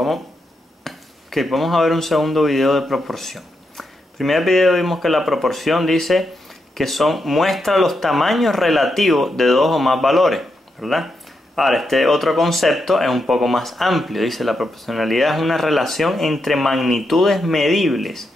Vamos, okay, vamos a ver un segundo video de proporción. primer video vimos que la proporción dice que son muestra los tamaños relativos de dos o más valores, ¿verdad? Ahora, este otro concepto es un poco más amplio. Dice la proporcionalidad es una relación entre magnitudes medibles.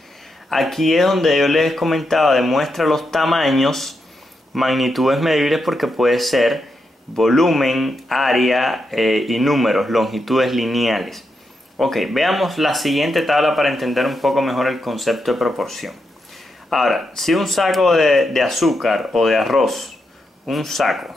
Aquí es donde yo les comentaba, demuestra los tamaños, magnitudes medibles porque puede ser volumen, área eh, y números, longitudes lineales. Ok, veamos la siguiente tabla para entender un poco mejor el concepto de proporción. Ahora, si un saco de, azúcar o de arroz, un saco,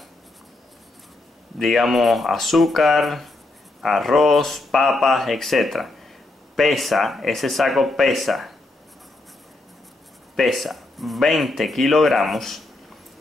digamos azúcar, arroz, papas, etc. Pesa, ese saco pesa, pesa 20 kilogramos.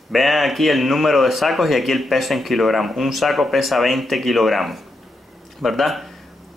Vean aquí el número de sacos y aquí el peso en kilogramos. Un saco pesa 20 kilogramos, ¿verdad?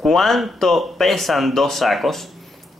¿Cuánto pesan dos sacos?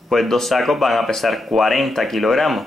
Pues dos sacos van a pesar 40 kilogramos.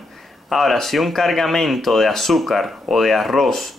Ahora, si un cargamento de azúcar o de arroz,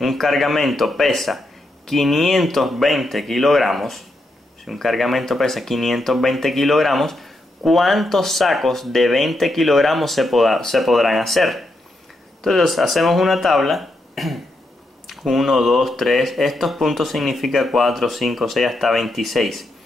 un cargamento pesa 520 kilogramos, si un cargamento pesa 520 kilogramos, ¿cuántos sacos de 20 kilogramos se, se podrán hacer? Entonces hacemos una tabla 1, 2, 3. Estos puntos significa 4, 5, 6 hasta 26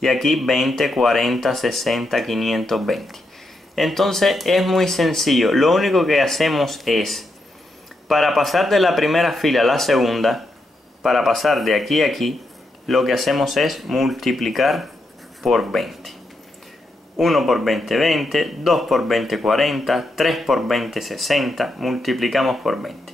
y aquí 20, 40, 60, 520. Entonces es muy sencillo. Lo único que hacemos es, para pasar de la primera fila a la segunda, para pasar de aquí a aquí, lo que hacemos es multiplicar por 20. 1 por 20, 20, 2 por 20, 40, 3 por 20, 60, multiplicamos por 20.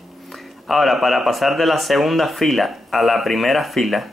Ahora, para pasar de la segunda fila a la primera fila,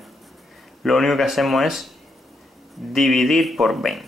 lo único que hacemos es dividir por 20.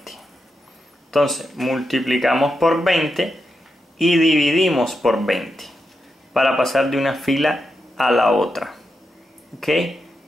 Entonces multiplicamos por 20 y dividimos por 20 para pasar de una fila a la otra. ¿Ok?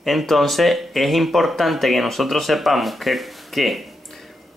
Entonces es importante que nosotros sepamos que, que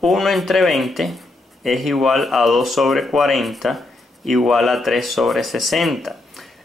1 entre 20 es igual a 2 sobre 40 igual a 3 sobre 60.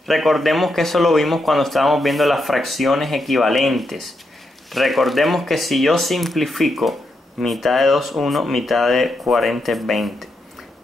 Recordemos que eso lo vimos cuando estábamos viendo las fracciones equivalentes. Recordemos que si yo simplifico mitad de 2 1, mitad de 40 es 20.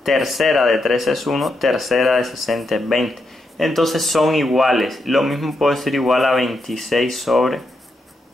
Tercera de 3 es 1, tercera de 60 es 20. Entonces son iguales. Lo mismo puede ser igual a 26 sobre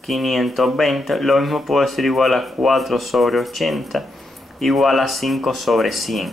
520. Lo mismo puede ser igual a 4 sobre 80. Igual a 5 sobre 100.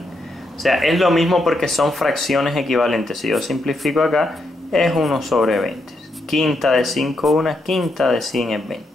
O sea, es lo mismo porque son fracciones equivalentes. Si yo simplifico acá, es 1 sobre 20. Quinta de 5 1, quinta de 100 es 20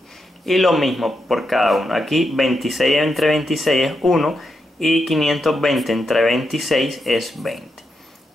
y lo mismo por cada uno. Aquí 26 entre 26 es 1 y 520 entre 26 es 20.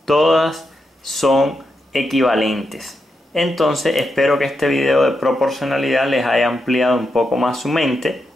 Todas son equivalentes. Entonces espero que este video de proporcionalidad les haya ampliado un poco más su mente.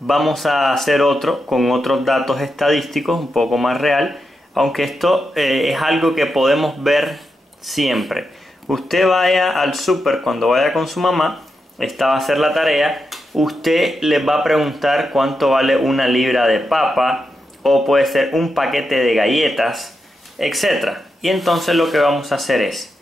Vamos a hacer otro con otros datos estadísticos un poco más real. Aunque esto eh, es algo que podemos ver siempre. Usted vaya al super cuando vaya con su mamá esta va a ser la tarea, usted les va a preguntar cuánto vale una libra de papa o puede ser un paquete de galletas, etc. Y entonces lo que vamos a hacer es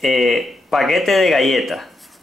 eh, paquete de galletas.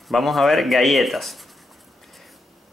Vamos a ver galletas.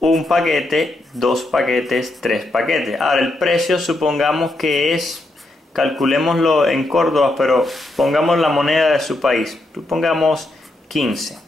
Un paquete, dos paquetes, tres paquetes. Ahora el precio supongamos que es, calculémoslo en Córdoba, pero pongamos la moneda de su país. Supongamos 15.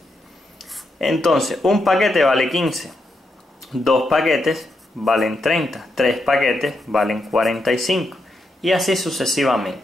Entonces, un paquete vale 15, dos paquetes valen 30, tres paquetes valen 45 y así sucesivamente.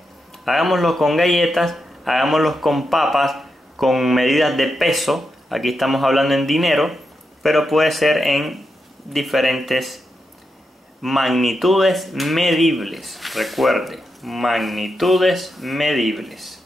Hagámoslo con galletas, hagámoslo con papas, con medidas de peso, aquí estamos hablando en dinero, pero puede ser en diferentes magnitudes medibles. Recuerde, magnitudes medibles.